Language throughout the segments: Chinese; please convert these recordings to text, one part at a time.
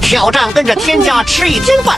挑战跟着天价吃一天饭。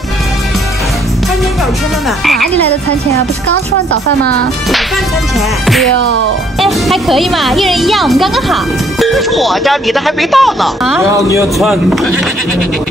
餐钱找出了呢，哪里来的餐钱啊？不是刚吃完早饭吗？午饭餐钱六，哎，还可以嘛，一人一样，我们刚刚好。这是我的，你的还没到呢。啊，要你要穿，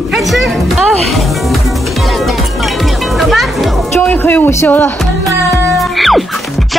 开吃。哎，走吧。终于可以午休了。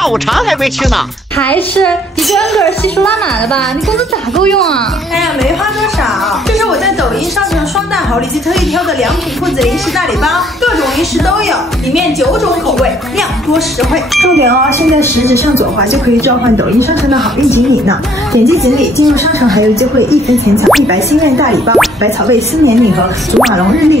下午茶还没吃呢。还是你这恩格尔系数拉满了吧？你工资咋够用啊？哎呀，没花多少，这是我在抖音商城好里脊特意挑的良品铺子零食大礼包，各种零食都有，里面九种口味，量多实惠。重点哦，现在食指向左滑就可以召唤抖音商城的好运锦鲤呢。点击锦鲤进入商城还有机会一分钱抢一白心愿大礼包、百草味新年礼盒、祖马龙日历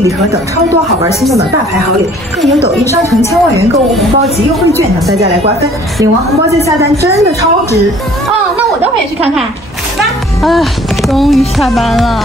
礼盒等超多好玩心动的大牌好礼，更有抖音商城千万元购物红包及优惠券等大家来瓜分。领完红包再下单，真的超值。哦，那我待会也去看看。来吧。啊，终于下班了。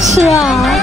是啊